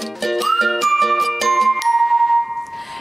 Thank you.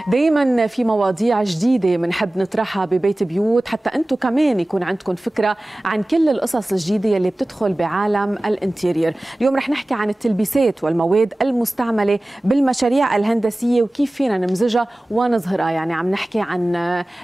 دائما في مواضيع جديدة بنحب نطرحها ببيت بيوت حتى أنتم كمان يكون عندكم فكرة عن كل القصص الجديدة اللي بتدخل بعالم الانتيرير. اليوم رح نحكي عن التلبيسات والمواد المستعملة بالمشاريع الهندسية وكيف فينا نمزجها ونظهرها. يعني عم نحكي عن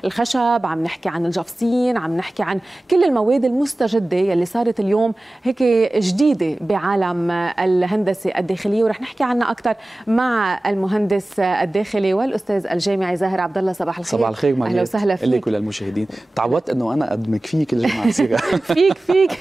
الخشب عم نحكي عن الجفصين عم نحكي عن كل المواد المستجدة اللي صارت اليوم هيك جديدة بعالم الهندسة الداخلية. ورح نحكي عنها أكثر مع المهندس الداخلي والأستاذ الجامعي زاهر عبد الله صباح الخير. صباح الخير أهلا وسهلا فيك. لك وللمشاهدين. تعودت إنه أنا ادمك فيك الجمعه فيك فيك.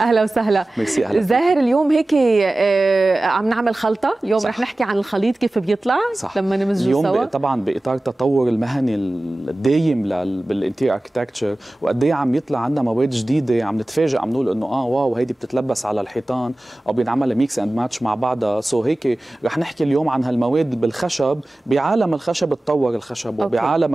أهلا وسهلا. ميرسي أهلا زاهر اليوم هيك آه عم نعمل خلطة. اليوم صح. رح نحكي عن الخليط كيف بيطلع صح. لما نمزجه اليوم سوا. طبعا بإطار التطور المهني الدايم بال interior architecture وقديه عم يطلع عندنا مواد جديدة عم نتفاجئ عم نقول إنه آه واو هيدي بتتلبس على الحيطان أو بينعمل mix and match مع بعضها. so هيك رح نحكي اليوم عن هالمواد بالخشب بعالم الخشب تطور الخشب وبعالم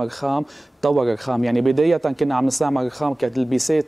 الرخام تطور الرخام يعني بداية كنا عم نستعمل الرخام كتلبيسات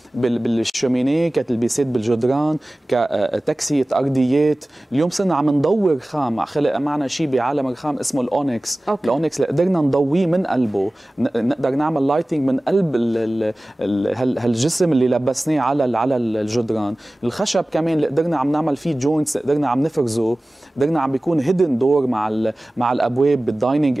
بال cheminée كتلبيسات بالجدران كتكسية ارضيات اليوم صرنا عم ندور خام خلق معنا شيء بعالم الخام اسمه ال onyx. Okay. ال onyx اللي قدرنا نضويه من قلبه. نقدر نعمل lighting من قلب ال ال هالجسم اللي لبسناه على على الجدران. الخشب كمان اللي قدرنا عم نعمل فيه joints قدرنا عم نفرزه. قدرنا عم بيكون hidden door مع مع الأبواب بال dining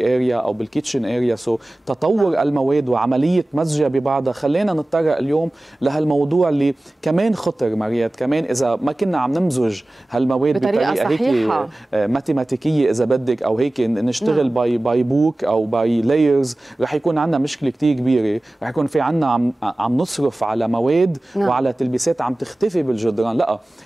area أو بال kitchen area so تطور المواد وعملية مزجها ببعضها. خلينا نتطرق اليوم لهالموضوع اللي كمان خطر مريت كمان إذا ما كنا عم نمزج هالمواد بطريقة, بطريقة. هيك mathématique إذا بدك أو هيك نشتغل. by the book أو by layers رح يكون عندنا مشكلة كثير كبيرة رح يكون في عندنا عم عم نصرف على مواد نعم. وعلى تلبيسات عم تختفي بالجدران لا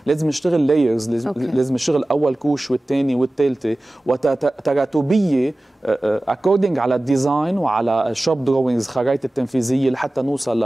لازم نشتغل layers لازم, لازم نشتغل أول couche والثاني والثالثه وتراتبيه according على ال design وعلى ال shop drawings خرائط التنفيذية لحتى نوصل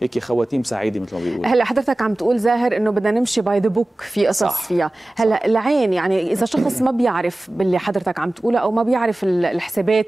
لهيك خواتيم سعيدة مثل ما بيقولوا هلا حضرتك عم تقول زاهر إنه بدنا نمشي by the book في قصص صح. فيها هلا العين يعني إذا شخص ما بيعرف باللي حضرتك عم تقوله أو ما بيعرف الحسابات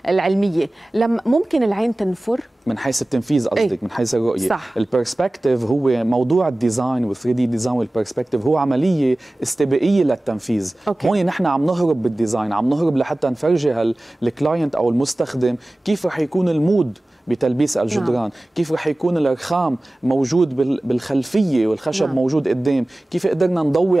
العلمية لما ممكن العين تنفر من حيث التنفيذ قصدك أي. من حيث الرؤية صح. ال perspective هو موضوع ال design وال 3 D design وال perspective هو عملية استباقية للتنفيذ okay. هون نحن عم نهرب بال design عم نهرب لحتى نفرجي ال client أو المستخدم كيف رح يكون ال mood بتلبيس الجدران نعم. كيف رح يكون الرخام موجود بالخلفية والخشب نعم. موجود قدام كيف قدرنا نضوي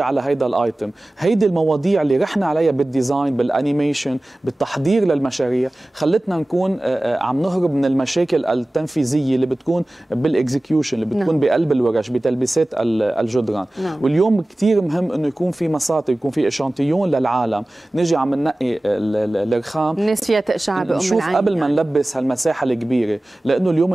على هيدا ال item هيدي المواضيع اللي رحنا عليها بال design بال animation بالتحضير للمشاريع خلتنا نكون عم نهرب من المشاكل التنفيذية اللي بتكون بال execution اللي بتكون نعم. بقلب الورش بتلبيسات الجدران نعم. واليوم كثير مهم إنه يكون في مساطر يكون في échantillon للعالم نجي عم ننقي الرخام الناس فيها تقشع بأم نشوف العين قبل ما. نلبس هالمساحة الكبيرة لأنه اليوم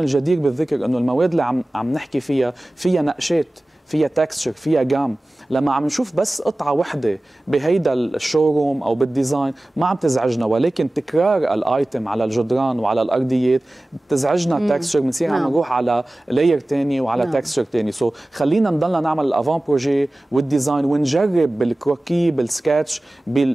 الجدير بالذكر أنه المواد اللي عم عم نحكي فيها فيها نقشات فيها texture فيها جام لما عم نشوف بس قطعة وحدة بهيدا ال showroom أو بال design ما عم تزعجنا. ولكن تكرار ال item على الجدران وعلى الأرضيات بتزعجنا ال texture بنصير عم نروح على layer ثاني وعلى texture ثاني so خلينا نضلنا نعمل ال avant-projet وال design ونجرب بال croquis بال sketch بهال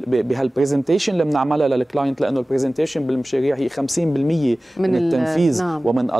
presentation اللي بنعملها لل client لأنه ال presentation بالمشاريع هي 50% من, من التنفيذ نعم. ومن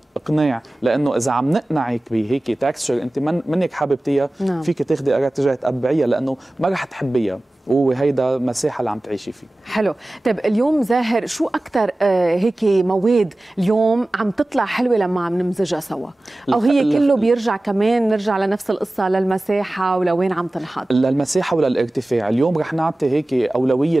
الاقناع لأنه إذا عم نقنعك بهيك texture أنت منك منك حاببتيها نعم. فيك تاخذي قرار ترجعي تقبعيها لأنه ما رح تحبيها وهيدا المساحه اللي عم تعيشي فيه. حلو. طيب اليوم زاهر شو أكثر آه هيك مواد اليوم عم تطلع حلوة لما عم نمزجها سوا؟ أو هي كله بيرجع كمان نرجع لنفس القصة للمساحة ولوين عم تنحط؟ للمساحة وللارتفاع. اليوم رح نعطي هيك أولوية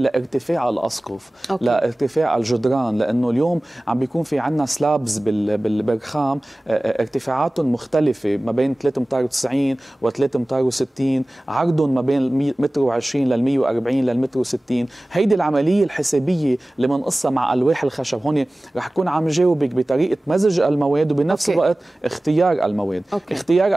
لارتفاع الأسقف أوكي. لارتفاع الجدران لأنه اليوم عم بيكون في عندنا slabs بال- بال- بالرخام آه، ارتفاعاتهم مختلفة ما بين 3 متر و90 و3 متر و60 عرضهم ما بين متر و20 لل 140 للمتر و60 هيدي العملية الحسابية اللي بنقصها مع ألواح الخشب هون رح كون عم جاوبك بطريقة مزج المواد وبنفس أوكي. الوقت اختيار المواد أوكي. اختيار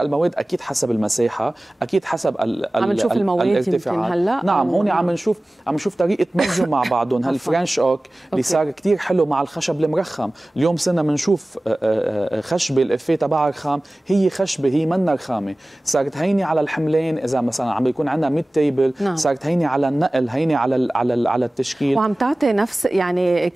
المواد أكيد حسب المساحة أكيد حسب ال عم نشوف ال- المواد يمكن. هلأ نعم هون. عم نشوف عم نشوف طريقة مزجهم مع بعضهم. هالفرنش اوك اللي. صار كتير حلو مع الخشب المرخم اليوم صرنا بنشوف آه، آه، آه، خشبة الافيه تبعها رخام هي خشبة هي منا رخامة صارت هينة على الحملين إذا مثلا عم بيكون عندنا 100 تيبل نعم. صارت هينة هينه على النقل هينه على على على التشكيل. وعم تعطي نفس يعني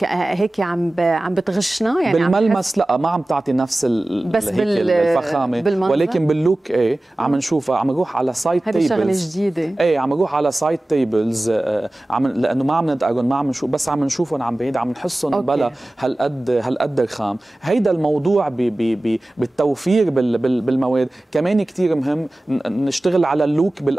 هيك عم عم بتغشنا؟ يعني بالملمس لا ما عم تعطي نفس بس بال الفخامة. بالمنظر. ولكن باللوك إيه عم نشوفها عم نروح على سايت تيبلز هذه شغله جديدة. إيه عم نروح على سايت تيبلز آه عم لأنه ما عم نتقرن ما عم نشوف بس عم نشوفهم عم بعيد عم نحسهم بلا هالقد هالقد رخام هيدا الموضوع بي بي بي بالتوفير بال بال بالمواد. كمان كثير مهم نشتغل على ال look بال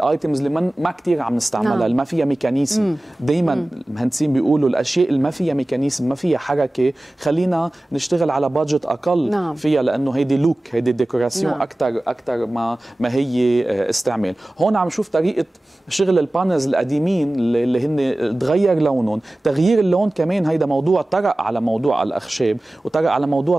items اللي ما كثير عم نستعملها. نعم. ما فيها mécanisme. دائما المهندسين بيقولوا الأشياء اللي ما فيها mécanisme ما فيها حركه خلينا نشتغل على budget أقل نعم. فيها لأنه هيدي look هيدي décoration نعم. أكثر أكثر ما ما هي آه، استعمال. هون عم نشوف طريقة شغل ال panels القديمين اللي هن تغير لونهم. تغيير اللون كمان هيدا موضوع طرق على موضوع الأخشاب وطرق على موضوع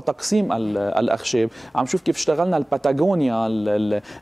تقسيم الأخشاب. عم شوف كيف اشتغلنا الباتاغونيا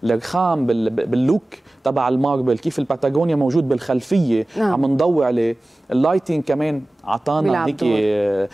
الرخام بال look تبع ال marble كيف الباتاغونيا موجود بالخلفية. نعم. عم نضوي عليه ال lighting كمان أعطانا هيك آه،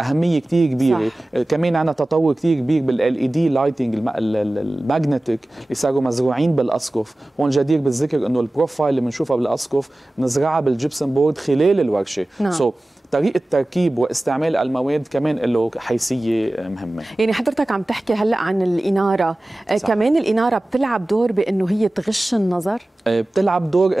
أهمية كثير كبيرة صح. آه، كمان عندنا تطور كثير كبير بال LED lighting ال magnetic اللي صاروا مزروعين بالأسقف هون جدير بالذكر إنه ال profile اللي بنشوفها بالأسقف بنزرعها بال gypsum board خلال الورشة نعم. so طريقة تركيب واستعمال المواد كمان له حيثية مهمة. يعني حضرتك عم تحكي هلأ عن الإنارة. صح. كمان الإنارة بتلعب دور بأنه هي تغش النظر؟ آه، بتلعب دور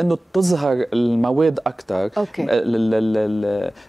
إنه تظهر المواد أكثر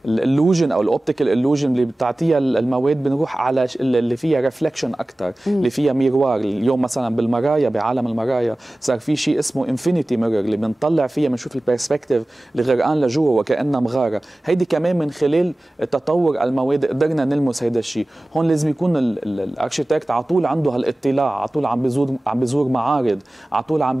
ال illusion أو ال optical illusion اللي بتعطيها المواد بنروح على اللي فيها reflection أكثر اللي فيها miroir اليوم مثلا بالمرايا بعالم المرايا صار في شيء اسمه infinity mirror اللي بنطلع فيها بنشوف ال perspective اللي غرقان لجوا وكأنها مغارة. هيدي كمان من خلال تطور المواد قدرنا نلمس هذا الشيء هون لازم يكون ال architect على طول عنده هالاطلاع على طول عم بيزور عم بيزور معارض على طول عم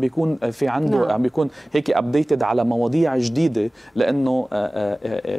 بيكون في عنده نعم. عم بيكون هيك updated على مواضيع جديدة لأنه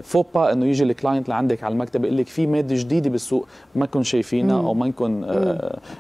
فوبا آه، آه، آه، إنه يجي ال client لعندك على المكتب يقول لك في مادة جديدة بالسوق ما كن شايفينها أو ما نكون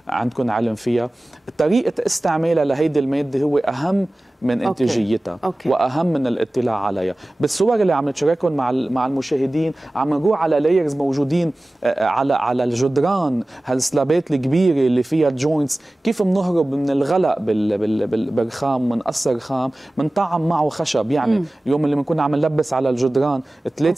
عندكم علم فيها. طريقة استعمالها لهيدي المادة هو أهم من إنتاجيتها. وأهم من الاطلاع عليها. بالصور اللي عم نتشاركهم مع مع المشاهدين عم نروح على layers موجودين على على الجدران هال slab ات الكبيرة اللي فيها joints كيف بنهرب من الغلط بالرخام بنقصر خام بنطعم معه خشب. يعني م. اليوم اللي بنكون عم نلبس على الجدران ثلاث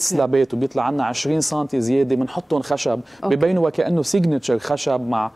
slab ات وبيطلع عنا 20 سم زيادة بنحطهم خشب. ببينوا وكأنه signature خشب مع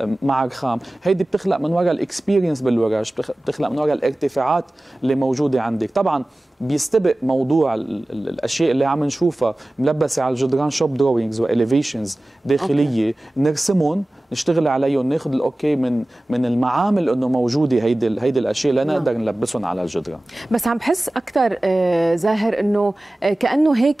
مع رخام هيدي بتخلق من وراء ال experience بالورش بتخلق من وراء الارتفاعات اللي موجودة عندك. طبعا بيستبق موضوع الأشياء اللي عم نشوفها ملبسة على الجدران shop drawings و elevations داخلية أوكي. نرسمهم نشتغل عليهم ناخذ ال okay من من المعامل إنه موجودة هيدي هيدي الأشياء لنقدر نعم. نلبسهم على الجدران بس عم بحس أكثر آه، زاهر إنه آه، كأنه هيك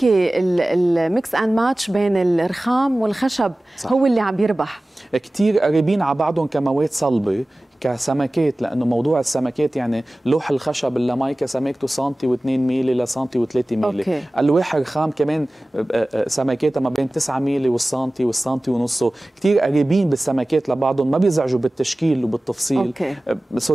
ال mix and match بين الرخام والخشب صح. هو اللي عم يربح كثير قريبين على بعضهم كمواد صلبة كسمكات لأنه موضوع السمكات يعني لوح الخشب اللامايكا سمكته سنتي و2 ميلي لسنتي و3 ميلي. أوكي. الواح الرخام كمان آه، آه، سمكاتها ما بين 9 ميلي والسنتي والسنتي ونصه. كثير قريبين بالسمكات لبعضهم ما بيزعجوا بالتشكيل وبالتفصيل. أوكي. so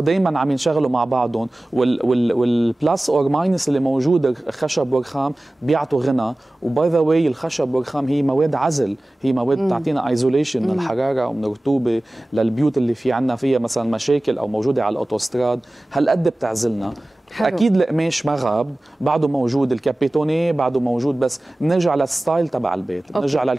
دائما عم ينشغلوا مع بعضهم. وال وال وال plus or minus اللي موجود خشب ورخام بيعطوا غنى. و by the way الخشب والرخام هي مواد عزل. هي مواد بتعطينا isolation من الحرارة ومن الرطوبة للبيوت اللي في عندنا فيها مثلا مشاكل أو موجودة على الأوتوستراد هالقد بتعزلنا. حلو. أكيد القماش ما غاب بعده موجود ال capitonné بعده موجود بس بنرجع لل style تبع البيت. بنرجع لل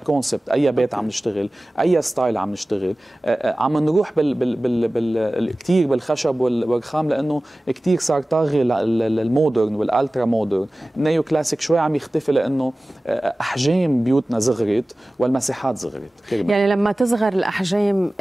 concept أي بيت عم نشتغل أي style عم نشتغل. عم نروح بال بال بال بال كثير بالخشب والرخام لأنه كثير صار طاغي لل modern وال ultra modern. ال neo classic شوي عم يختفي لأنه أحجام بيوتنا صغرت والمساحات صغرت يعني لما تصغر الأحجام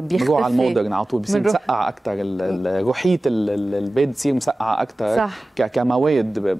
بيختفي بنروح على ال modern على طول بصير مسقع أكثر روحية البيت بتصير مسقعة أكثر أكثر صح. كمواد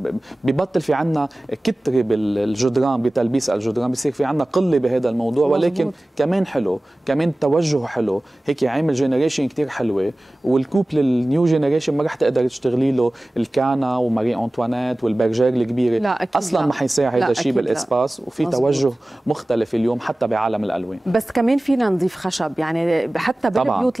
ببطل في عنا كترة بالجدران بتلبيس الجدران بصير في عنا قلة بهذا الموضوع مزبوط. ولكن كمان حلو كمان توجه حلو هيك عامل generation كتير حلوة وال couple ال new generation ما رح تقدر تشتغلي له ال canapé وماري أنطوانيت وال bergère الكبيرة لا أكيد أصلا لا. ما حيساعد هذا الشيء بال espace وفي مزبوط. توجه مختلف اليوم حتى بعالم الألوان بس كمان فينا نضيف خشب يعني حتى بالبيوت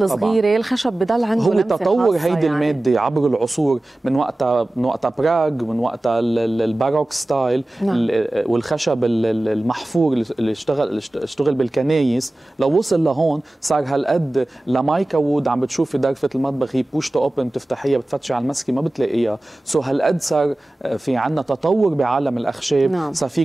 الصغيرة الخشب بضل عنده هو تطور هيدي يعني. المادة عبر العصور من وقتها من وقتها براغ من وقتها ال baroque style نعم. والخشب المحفور اللي اشتغل اللي اشتغل بالكنايس لو وصل لهون صار هالقد ل mica wood عم بتشوفي ضرفة المطبخ هي push to open بتفتحيها بتفتشي على المسكة ما بتلاقيها so هالقد صار آه، في عندنا تطور بعالم الأخشاب نعم. صار في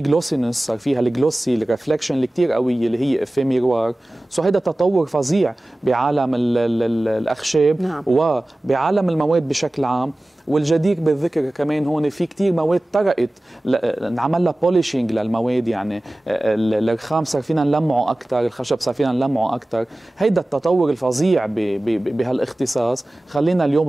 glossiness صار فيها ال glossy ال reflection اللي كثير قوية اللي هي effet miroir so هيدا تطور فظيع بعالم ال ال ال الأخشاب نعم. وبعالم المواد بشكل عام والجدير بالذكر كمان هون في كتير مواد طرقت انعمل لها polishing للمواد يعني الرخام صار فينا نلمعه أكثر الخشب صار فينا نلمعه أكثر هيدا التطور الفظيع بهالاختصاص خلينا اليوم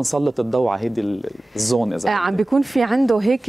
نسلط الضوء على هيدي ال zone إذا آه عم بيكون في عنده هيك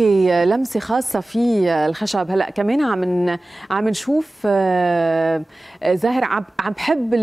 لمسة خاصة في الخشب. هلأ كمان عم عم نشوف آه زاهر عم عم بحب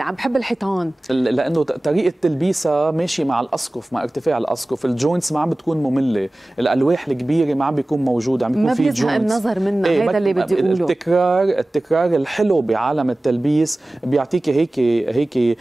عم بحب الحيطان. لأنه طريقة تلبيسها ماشي مع الأسقف مع ارتفاع الأسقف. ال joints ما عم بتكون مملة. الألواح الكبيرة ما عم بيكون موجود عم بيكون في joints النظر منها. إيه هذا اللي بدي أقوله. التكرار التكرار الحلو بعالم التلبيس بيعطيك هيك هيك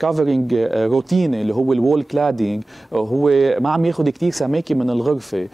covering روتيني اللي هو ال wall cladding هو ما عم ياخذ كثير سماكة من الغرفة.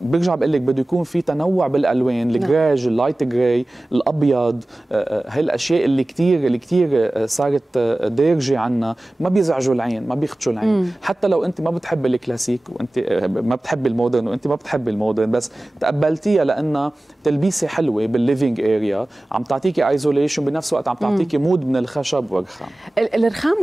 برجع بقول لك بده يكون في تنوع بالألوان ال gray ال light gray الأبيض. هاي الاشياء اللي كثير اللي كثير صارت دارجة عنا ما بيزعجوا العين ما بيخدشوا العين. مم. حتى لو أنت ما بتحب الكلاسيك وأنت ما بتحبي ال modern وانت ما بتحبي ال modern بس تقبلتيها لانها تلبيسة حلوة بال living area عم تعطيكي isolation بنفس الوقت عم تعطيكي mood من الخشب والرخام الرخام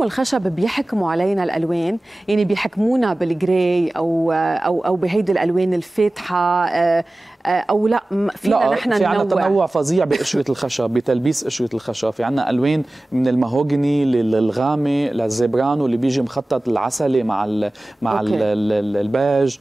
والخشب بيحكموا علينا الألوان يعني بيحكمونا بال gray أو أو أو بهيدي الألوان الفاتحة آه، أو لا فينا لا نحن في عندنا تنوع فظيع بقشرة الخشب بتلبيس قشرة الخشب. في عندنا ألوان من ال mahogany للغامق لل zebrano اللي بيجي مخطط العسلي مع ال مع ال الباج.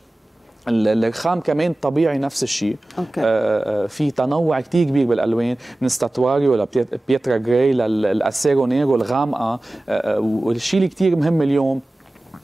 الرخام كمان طبيعي نفس الشيء. okay. آه في تنوع كتير كبير بالألوان من statuario ل pietra gray لل assero nero الغامقة. آه والشيء اللي كتير مهم اليوم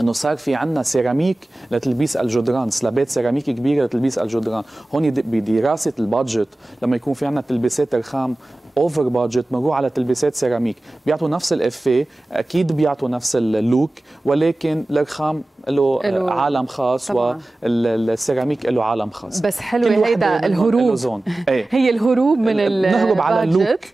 إنه صار في عندنا سيراميك لتلبيس الجدران سلابات سيراميك كبيرة لتلبيس الجدران. هون بدراسة ال budget لما يكون في عندنا تلبيسات رخام over budget بنروح على تلبيسات سيراميك. بيعطوا نفس ال effet أكيد بيعطوا نفس ال look ولكن الرخام له عالم خاص والسيراميك له عالم خاص. بس حلو هيدا الهروب. إيه. هي الهروب من بنهرب على ال look.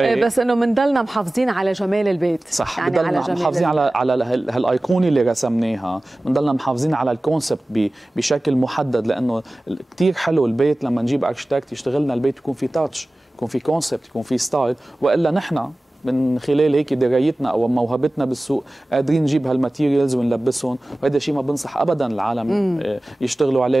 إيه. بس إنه بنضلنا محافظين على جمال البيت. صح يعني بنضلنا على محافظين على على هالأيقونة اللي رسمناها. بنضلنا محافظين على ال concept بشكل محدد لأنه كثير حلو البيت لما نجيب architect يشتغل لنا البيت يكون في touch يكون في concept يكون في style وإلا نحن من خلال هيك درايتنا أو موهبتنا بالسوق قادرين نجيب هال materials ونلبسهم. وهذا شيء ما بنصح ابدا العالم مم. يشتغلوا عليه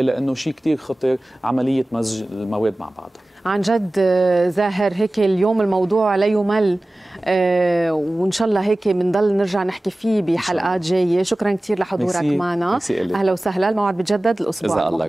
لأنه شيء كثير خطر عملية مزج المواد مع بعض. عن جد آه، زاهر هيك اليوم الموضوع لا يمل. آه وإن شاء الله هيك بنضل نرجع نحكي فيه بحلقات جاية. شكرا كثير لحضورك معنا. أهلا وسهلا. الموعد بتجدد الأسبوع اذا الله